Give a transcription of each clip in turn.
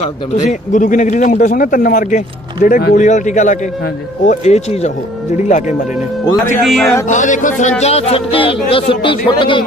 ਤੁਸੀਂ ਗੁਰੂ ਕੀ ਨਗਰੀ ਦੇ ਮੁੰਡੇ ਸੁਣੇ ਤਿੰਨ ਮਰ ਗਏ? ਜਿਹੜੇ ਗੋਲੀ ਵਾਲਾ ਟੀਕਾ ਲਾ ਕੇ? ਉਹ ਇਹ ਚੀਜ਼ ਆ ਉਹ ਜਿਹੜੀ ਲਾ ਕੇ ਮਰੇ ਨੇ। ਉਹਦੇ ਚ ਕੀ ਆ? ਆ ਦੇਖੋ ਸਰੰਜਾ ਛੁੱਟੀ ਜੋ ਫੁੱਟ ਗਈ।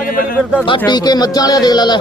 ਆ ਟੀਕੇ ਮੱਝਾਂ ਵਾਲਿਆ ਦੇਖ ਲੈ ਲੈ।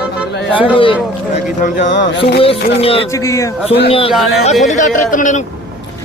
ਸੂਏ। ਕੀ ਸਮਝਾਂ ਸੂਏ ਸੂਈਆਂ। ਇਹ ਚ ਕੀ ਆ? ਸੂਈਆਂ। ਆ ਥੋੜੀ ਡਾਕਟਰ ਇੱਕ ਮਿੰਟ ਨੂੰ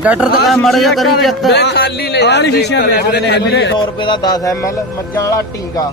ਡਾਕਟਰ ਤਾਂ ਮੜ ਜਾ ਕਰੀ ਚੈੱਕ। ਖਾਲੀ ਲੈ ਆਹ ਸ਼ੀਸ਼ੀਆਂ ਵੇਚਦੇ ਨੇ ਵੀਰੇ 100 ਰੁਪਏ ਦਾ 10 ml ਮੱਝਾਂ ਵਾਲਾ ਟੀਕਾ।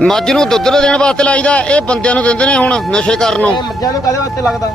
ਮੱਝ ਨੂੰ ਦੁੱਧ ਦੇਣ ਵਾਸਤੇ ਲਾਈਦਾ ਇਹ ਬੰਦਿਆਂ ਨੂੰ ਦਿੰਦੇ ਨੇ ਹੁਣ ਨਸ਼ੇ ਕਰਨ ਨੂੰ। ਮੱਝਾਂ ਨੂੰ ਕਾਹਦੇ ਵਾਸਤੇ ਲੱਗਦਾ?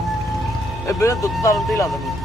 ਇਹ ਵੀਰੇ ਦੁੱਧ ਤਾਂ ਤੇ ਹੀ ਲਾ ਦਿੰਦੇ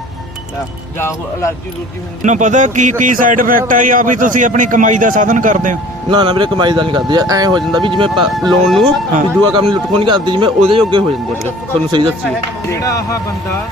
ਜਾਂ ਉਹ ਅਲਰਜੀ ਲੂਜੀ ਹੁੰਦੀ ਤੁਹਾਨੂੰ ਪਤਾ ਕੀ ਕੀ ਸਾਈਡ ਇਫੈਕਟ ਆ ਜਾਂ ਵੀ ਤੁਸੀਂ ਆਪਣੀ ਕਮਾਈ ਦਾ ਸਾਧਨ ਕਰਦੇ ਹੋ? ਨਾ ਨਾ ਵੀਰੇ ਕਮਾਈ ਦਾ ਨਹੀਂ ਕਰਦੇ। ਐ ਹੋ ਜਾਂਦਾ ਵੀ ਜਿਵੇਂ ਲੋਨ ਨੂੰ ਵੀ ਦੂਆ ਕੰਮ ਲੁੱਟ ਖੋਹ ਨਹੀਂ ਕਰਦੇ ਜਿਵੇਂ ਉਹਦੇ ਜੋਗੇ ਹੋ ਜਾਂਦੇ ਵੀਰੇ। ਤੁਹਾਨੂੰ ਸਹੀ ਦੱਸੀ ਜਿਹੜਾ ਆਹ ਬੰਦਾ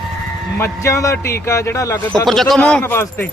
ਮੱਝਾਂ ਦਾ ਟੀਕਾ ਜਿਹੜਾ ਲੱਗਦਾ ਉੱਪਰ ਦੁੱਧ ਚੱਕੋ ਮੂੰਹ। ਤਾਰਨ ਵਾਸਤੇ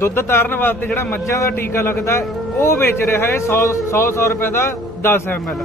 ਦੁੱਧ ਤਾਰਨ ਵਾਸਤੇ ਜਿਹੜਾ ਮੱਝਾਂ ਦਾ ਟੀਕਾ ਲੱਗਦਾ ਹੈ, ਉਹ ਵੇਚ ਰਿਹਾ ਹੈ 100 100 100 ਰੁਪਏ ਦਾ 10 ml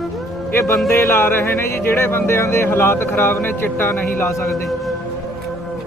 ਇਹ ਬੰਦੇ ਲਾ ਰਹੇ ਨੇ ਜੀ ਜਿਹੜੇ ਬੰਦਿਆਂ ਦੇ ਹਾਲਾਤ ਖਰਾਬ ਨੇ ਚਿੱਟਾ ਨਹੀਂ ਲਾ ਸਕਦੇ।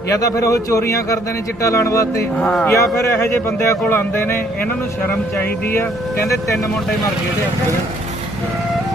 ਜਾਂ ਤਾਂ ਫਿਰ ਉਹ ਚੋਰੀਆਂ ਕਰਦੇ ਨੇ ਚਿੱਟਾ ਲਾਉਣ ਵਾਸਤੇ ਜਾਂ ਫਿਰ ਇਹੋ ਜਿਹੇ ਬੰਦਿਆਂ ਕੋਲ ਆਉਂਦੇ ਨੇ ਇਹਨਾਂ ਨੂੰ ਸ਼ਰਮ ਚਾਹੀਦੀ ਆ। ਕਹਿੰਦੇ ਤਿੰਨ ਮੁੰਡੇ ਮਰ ਗਏ ਇਹਦੇ ਹੱਥੋਂ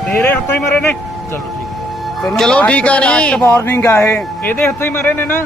ਤੇਰੇ ਹੱਥੋਂ ਹੀ ਮਰੇ ਨੇ। ਚਲੋ ਠੀਕ ਆ। ਨਹੀਂ ਵਾਰਨਿੰਗ ਆ ਇਹ। ਇਹਦੇ ਹੱਥੋਂ ਹੀ ਮਰੇ ਨੇ ਨਾ।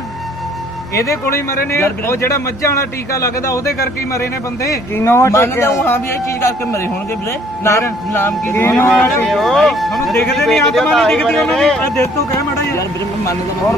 ਇਹਦੇ ਕੋਲ ਹੀ ਮਰੇ ਨੇ ਉਹ ਜਿਹੜਾ ਮੱਝਾਂ ਵਾਲਾ ਟੀਕਾ ਲੱਗਦਾ ਉਹਦੇ ਕਰਕੇ ਹੀ ਮਰੇ ਨੇ ਬੰਦੇ। ਕਿਨੋਵਾ ਮੰਨਦਾ ਹਾਂ ਹਾਂ ਵੀ ਇਹ ਚੀਜ਼ ਕਰਕੇ ਮਰੇ ਹੋਣਗੇ ਵੀਰੇ। ਨਾਮ ਨਾਮ ਕੀ ਉਹਨੂੰ ਦੇਖਦੇ ਨਹੀਂ ਆਤਮਾ ਨਹੀਂ ਦਿਖਦੀ ਉਹਨਾਂ ਦੀ। ਆ ਦੇ ਤੂੰ ਕਹਿ ਮਾੜਾ ਯਾਰ ਵੀਰੇ ਮੈਂ ਮੰਨਦਾ ਹੋਰ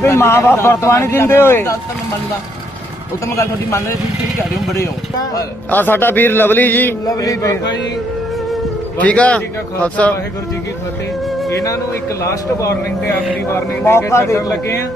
ਦਿੰਦੇ ਹੋਏ। ਤਾਂ ਮੈਂ ਮੰਨਦਾ। ਉਹ ਤਾਂ ਮੈਂ ਗੱਲ ਤੁਹਾਡੀ ਮੰਨ ਰਹੀ ਸੀ ਕੀ ਕਰ ਰਹੇ ਹੋ ਬੜੇ ਹੋ। ਆ ਸਾਡਾ ਵੀਰ ਲਵਲੀ ਜੀ। ਲਵਲੀ ਬਾਬਾ ਜੀ। ਠੀਕ ਆ, ਖਾਲਸਾ। ਵਾਹਿਗੁਰੂ ਜੀ ਕੀ ਫਤਿਹ। ਇਹਨਾਂ ਨੂੰ ਇੱਕ ਲਾਸਟ ਵਾਰਨਿੰਗ ਤੇ ਆਖਰੀ ਵਾਰਨਿੰਗ ਦੇ ਕੇ ਛੱਡਣ। ਲੱਗੇ ਆ।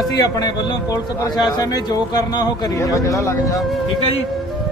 ਅਸੀਂ ਆਪਣੇ ਵੱਲੋਂ ਪੁਲਿਸ ਪ੍ਰਸ਼ਾਸਨ ਨੇ ਜੋ ਕਰਨਾ ਉਹ ਕਰੀ ਜਾ। ਠੀਕ ਹੈ ਜੀ?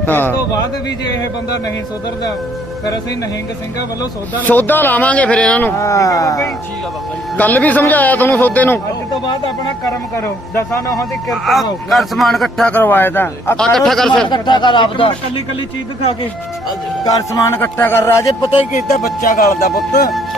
ਹਾਂ। ਇਸ ਤੋਂ ਬਾਅਦ ਵੀ ਜੇ ਇਹ ਬੰਦਾ ਨਹੀਂ ਸੁਧਰਦਾ ਫਿਰ ਅਸੀਂ ਨਹਿੰਗ ਸਿੰਘਾਂ ਵੱਲੋਂ ਸੌਦਾ ਸੌਦਾ ਲਾਵਾਂਗੇ ਫਿਰ ਇਹਨਾਂ ਨੂੰ। ਕੱਲ ਵੀ ਸਮਝਾਇਆ ਤੁਹਾਨੂੰ ਸੌਦੇ ਨੂੰ। ਅੱਜ ਤੋਂ ਬਾਅਦ ਆਪਣਾ ਕਰਮ ਕਰੋ ਦਸਾਂ ਨੌਹਾਂ ਦੀ ਕਿਰਤ ਕਰੋ ਕਰ ਸਮਾਨ ਇਕੱਠਾ ਕਰਵਾਇਆ ਤਾਂ। ਆ ਇਕੱਠਾ ਕਰ ਸਰ। ਇਕੱਠਾ ਕਰ ਆਪਦਾ ਕੱਲੀ ਕੱਲੀ ਚੀਜ਼ ਦਿਖਾ ਕੇ। ਕਰ ਸਮਾਨ ਇਕੱਠਾ ਕਰ ਰਾਜੇ ਪਤਾ ਹੀ ਕਿਸਦਾ ਬੱਚਾ ਗਲਦਾ ਪੁੱਤ।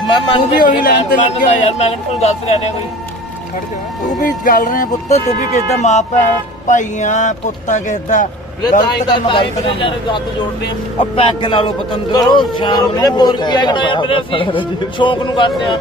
ਮੈਂ ਤੂੰ ਵੀ ਉਹੀ ਲਾਈਨ ਤੇ ਲੱਗਿਆ। ਯਾਰ ਮੈਂ ਤੁਹਾਨੂੰ ਦੱਸ ਰਿਹਾ ਰਿਹਾ ਕੋਈ। ਤੂੰ ਵੀ ਗੱਲ ਰਿਹਾ ਪੁੱਤ ਤੂੰ ਵੀ ਕਿਸਦਾ ਮਾਂ ਭੈ ਭਾਈ ਆ ਪੁੱਤਾ ਤਾਂ ਹੀ ਗਲਤ ਤਾਂ ਕੰਮ ਹੀ ਗਲਤ ਕੰਮ। ਯਾਰ ਹੱਥ ਜੋੜਦੇ ਆ। ਉਹ ਪੈਕ ਲਾ ਲਓ ਪਤੰਦਰੋ ਸ਼ਾਮ ਨੂੰ। ਬੋਲ ਕੀ ਹੈ ਯਾਰ ਵੀਰੇ ਅਸੀਂ ਸ਼ੌਂਕ ਨੂੰ ਕਰਦੇ ਆ।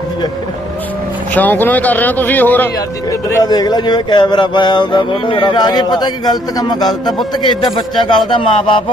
ਸ਼ੌਂਕ ਨੂੰ ਹੀ ਕਰ ਰਹੇ ਹੋ ਤੁਸੀਂ ਹੋਰ? ਵੀਰੇ। ਦੇਖ ਲੈ ਜਿਵੇਂ ਕੈਮਰਾ ਪਾਇਆ ਹੁੰਦਾ ਫੋਟੋ ਰਾਜੇ ਪਤਾ ਕਿ ਗਲਤ ਕੰਮ ਗਲਤ ਆ ਪੁੱਤ ਕਿਸਦਾ ਬੱਚਾ ਗਲਦਾ ਮਾਂ-ਬਾਪ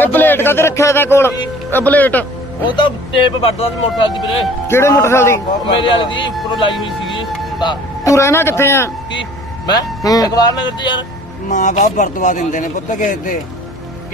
ਇਹ ਬਲੇਟ ਕਦੇ ਰੱਖਿਆ ਇਹਦੇ ਕੋਲ? ਇਹ ਬਲੇਟ। ਉਹ ਤਾਂ ਟੇਪ ਵੱਟਦਾ ਸੀ ਮੋਟਰਸਾਈਕਲ ਦੀ ਵੀਰੇ। ਕਿਹੜੇ ਮੋਟਰਸਾਈਕਲ ਦੀ? ਮੇਰੇ ਵਾਲੇ ਦੀ ਉੱਪਰੋਂ ਲਾਈ ਹੋਈ ਸੀਗੀ। ਤਾਂ ਤੂੰ ਰਹਿਣਾ ਕਿੱਥੇ ਆ? ਕੀ? ਮੈਂ? ਹੂੰ। ਇੱਕ ਵਾਰ ਨਗਰ ਚ ਯਾਰ। ਮਾਂ-ਬਾਪ ਵਰਤਵਾ ਦਿੰਦੇ ਨੇ ਪੁੱਤ ਕਿਸਦੇ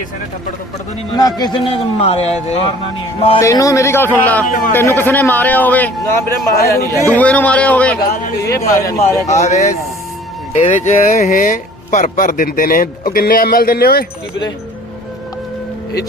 ਕਿਸੇ ਨੇ ਥੱਪੜ ਥੱਪੜ ਤੋਂ ਨਹੀਂ ਨਾ ਕਿਸੇ ਨੇ ਮਾਰਿਆ ਇਹਦੇ। ਮਾਰਨਾ ਨਹੀਂ ਹੈ ਮਾਰਿਆ ਤੈਨੂੰ ਮੇਰੀ ਗੱਲ ਸੁਣ ਲੈ। ਤੈਨੂੰ ਕਿਸੇ ਨੇ ਮਾਰਿਆ ਹੋਵੇ। ਨਾ ਵੀਰੇ ਮਾਰਿਆ ਨਹੀਂ ਦੂਏ ਨੂੰ ਮਾਰਿਆ ਹੋਵੇ। ਇਹ ਮਾਰਿਆ ਨਹੀਂ ਮਾਰਿਆ ਆਵੇ ਇਹਦੇ ਚ ਇਹ ਭਰ ਭਰ ਦਿੰਦੇ ਨੇ। ਉਹ ਕਿੰਨੇ ਐਮਐਲ ਦਿੰਨੇ ਓਏ ਕੀ ਵੀਰੇ?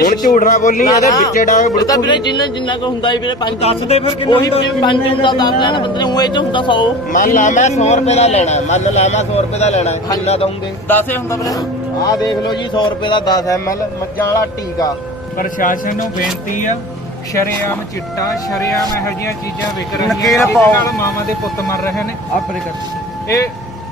ਹੁਣ ਝੂਠ ਨਾ ਬੋਲੀ ਇਹਦੇ ਵਿੱਚੇ ਡਾਂਗ ਇਹ ਤਾਂ ਵੀਰੇ ਜਿੰਨਾ ਜਿੰਨਾ ਕੋ ਹੁੰਦਾ ਹੀ ਵੀਰੇ ਪੰਜ ਦੱਸ ਦੇ ਫਿਰ ਕਿੰਨਾ ਉਹੀ ਹੁੰਦਾ ਵੀਰੇ ਪੰਜ ਹੁੰਦਾ 10 ਲੈਣਾ ਬੰਦੇ ਨੇ ਉਹ ਇਹ ਚ ਹੁੰਦਾ 100 ਮੰਨ ਲਾ ਮੈਂ 100 ਰੁਪਏ ਦਾ ਲੈਣਾ ਮੰਨ ਲਾ ਮੈਂ 100 ਰੁਪਏ ਦਾ ਲੈਣਾ ਕਿੰਨਾ ਦਊਂਗੇ? 10 ਹੀ ਹੁੰਦਾ ਵੀਰੇ। ਆਹ ਦੇਖ ਲਓ ਜੀ 100 ਰੁਪਏ ਦਾ 10 ml ਮੱਝਾਂ ਵਾਲਾ ਟੀਕਾ। ਪ੍ਰਸ਼ਾਸਨ ਨੂੰ ਬੇਨਤੀ ਆ ਸ਼ਰੇਆਮ ਚਿੱਟਾ ਸ਼ਰੇਆਮ ਇਹੋ ਜਿਹੀਆਂ ਚੀਜ਼ਾਂ ਵਿਕ ਰਹੀਆਂ ਨਕੇਲ ਜਿਹਦੇ ਪਾਓ। ਨਾਲ ਮਾਵਾਂ ਦੇ ਪੁੱਤ ਮਰ ਰਹੇ ਨੇ। ਆਪਰੇ ਕਰ। ਇਹ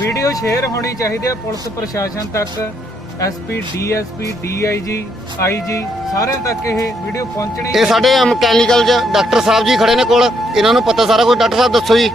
ਵੀਡੀਓ ਸ਼ੇਅਰ ਹੋਣੀ ਚਾਹੀਦੀ ਹੈ ਪੁਲਿਸ ਪ੍ਰਸ਼ਾਸਨ ਤੱਕ ਐਸਪੀ ਡੀਐਸਪੀ ਡੀਆਈਜੀ ਆਈਜੀ ਸਾਰਿਆਂ ਤੱਕ ਇਹ ਵੀਡੀਓ ਪਹੁੰਚਣੀ ਇਹ ਸਾਡੇ ਮਕੈਨੀਕਲ ਚ ਡਾਕਟਰ ਸਾਹਿਬ ਜੀ ਖੜੇ ਨੇ ਕੋਲ। ਇਹਨਾਂ ਨੂੰ ਪਤਾ ਸਾਰਾ ਕੁਝ। ਡਾਕਟਰ ਸਾਹਿਬ ਦੱਸੋ ਜੀ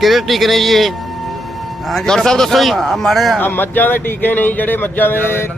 ਕਿਹੜੇ ਟੀਕੇ ਨੇ ਜੀ ਇਹ? ਡਾਕਟਰ ਸਾਹਿਬ ਦੱਸੋ ਜੀ। ਆ ਮਾੜਾ ਆ ਮੱਝਾਂ ਦੇ ਟੀਕੇ ਨਹੀਂ ਜਿਹੜੇ ਮੱਝਾਂ ਦੇ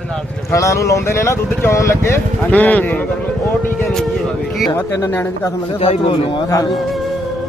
ਥਣਾ ਨੂੰ ਲਾਉਂਦੇ ਨੇ ਨਾ ਦੁੱਧ ਚੌਣ ਲੱਗੇ। ਉਹ ਟੀਕੇ ਨਹੀਂ ਜੀ ਇਹ ਮੈਂ ਤਿੰਨ ਨਿਆਣੇ ਦੀ ਕਸਮ ਲੱਗੇ ਸੱਚ ਬੋਲੂ ਆ ਸਾਡੀ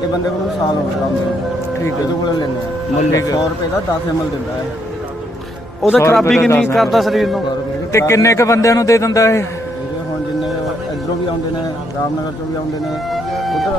ਇਹ ਬੰਦੇ ਕੋਲ ਸਾਲ ਹੋ ਗਿਆ ਹੁੰਦੇ ਠੀਕ ਹੈ ਕੋਲ ਲੈਣੇ ਮੱਲੇ 100 ਰੁਪਏ ਦਾ 10 ml ਦਿੰਦਾ ਹੈ ਉਹਦਾ ਖਰਾਬੀ ਕਿੰਨੀ ਕਰਦਾ ਸਰੀਰ ਨੂੰ? ਤੇ ਕਿੰਨੇ ਕ ਬੰਦਿਆਂ ਨੂੰ ਦੇ ਦਿੰਦਾ ਇਹ? ਹੁਣ ਜਿੰਨੇ ਇਧਰੋਂ ਵੀ ਆਉਂਦੇ ਨੇ ਰਾਮਨਗਰ ਤੋਂ ਵੀ ਆਉਂਦੇ ਨੇ ਉਧਰ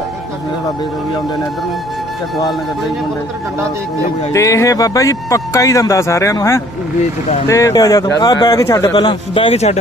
ਬਾਬੇ ਤੋਂ ਵੀ ਆਉਂਦੇ ਨੇ ਇਧਰ ਨੂੰ। ਚਕਵਾਲ ਨਗਰ ਦੇ ਵੀ ਮੁੰਡੇ। ਤੇ ਇਹ ਬਾਬਾ ਜੀ ਪੱਕਾ ਹੀ ਦਿੰਦਾ ਸਾਰਿਆਂ ਨੂੰ ਹੈ? ਵੇਚਦਾ ਤੇ ਆ ਜਾ ਤੂੰ ਆ ਬੈਗ ਛੱਡ ਪਹਿਲਾਂ ਬੈਗ ਛੱਡ।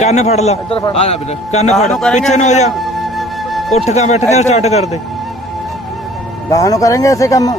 ਕੰਨ ਫੜ ਲਾ। ਕੰਨ ਫੜ। ਪਿੱਛੇ ਨੂੰ ਹੋ ਜਾ। ਉੱਠ ਕੇ ਬੈਠ ਕੇ ਸਟਾਰਟ ਕਰ ਦੇ। ਗਾਹ ਨੂੰ ਕਰਾਂਗੇ ਐਸੇ ਕੰਮ।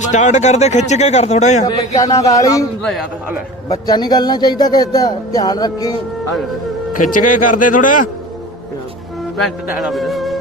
ਸਟਾਰਟ ਕਰ ਦੇ ਖਿੱਚ ਕੇ ਕਰ ਥੋੜਾ ਜਿਹਾ। ਬੱਚਾ ਨਾ ਗਾਲੀ। ਬੱਚਾ ਨਹੀਂ ਗਲਣਾ ਚਾਹੀਦਾ ਕਿਸ ਦਾ। ਧਿਆਨ ਰੱਖੀ। ਖਿੱਚ ਕੇ ਕਰ ਦੇ ਥੋੜਾ ਪੈਂਟ ਟੈਣਾ ਵੀਰੇ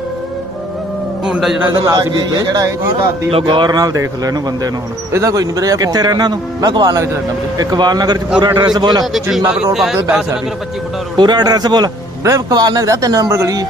ਮੁੰਡਾ ਜਿਹੜਾ ਇਹਦਾ ਨਾਮ ਸੀ ਬੀਤੇ ਜਿਹੜਾ ਇਹ ਚੀਜ਼ ਦਾ ਆਦੀ ਲੋ ਗੌਰ ਨਾਲ ਦੇਖ ਲੈ ਇਹਨੂੰ ਬੰਦੇ ਨੂੰ ਹੁਣ। ਇਹਦਾ ਕੋਈ ਨਹੀਂ ਵੀਰੇ ਇਹ ਕਿੱਥੇ ਰਹਿਣਾ ਤੂੰ? ਮੈਂ ਕਵਾਲ ਨਗਰ ਚ ਰਹਿਣਾ ਵੀਰੇ। ਇਕਬਾਲ ਨਗਰ ਚ ਪੂਰਾ ਐਡਰੈਸ ਬੋਲ। ਚੀਮਾ ਪੈਟਰੋਲ ਪੰਪ ਦੇ ਬੈਕ ਸਾਈਡ ਪੂਰਾ ਐਡਰੈਸ ਬੋਲ। ਵੀਰੇ ਕਵਾਲ ਨਗਰ ਆ ਤਿੰਨ ਨੰਬਰ ਗਲੀ।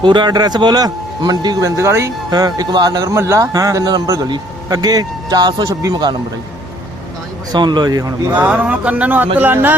ਪੂਰਾ ਐਡਰੈਸ ਬੋਲ। ਮੰਡੀ ਗੋਬਿੰਦ ਗਲੀ ਹਾਂ। ਇਕਬਾਲ ਨਗਰ ਮਹੱਲਾ ਹਾਂ। ਤਿੰਨ ਨੰਬਰ ਗਲੀ। ਅੱਗੇ। 426 ਮਕਾਨ ਨੰਬਰ ਹੈ ਜੀ। ਸੁਣ ਲਓ ਜੀ ਹੁਣ। ਯਾਰ ਹੁਣ ਕੰਨ ਨੂੰ ਹੱਥ ਲਾਣਾ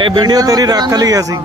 ਇਹ ਵੀਡੀਓ ਤੇਰੀ ਰੱਖ ਲਈ ਅਸੀਂ।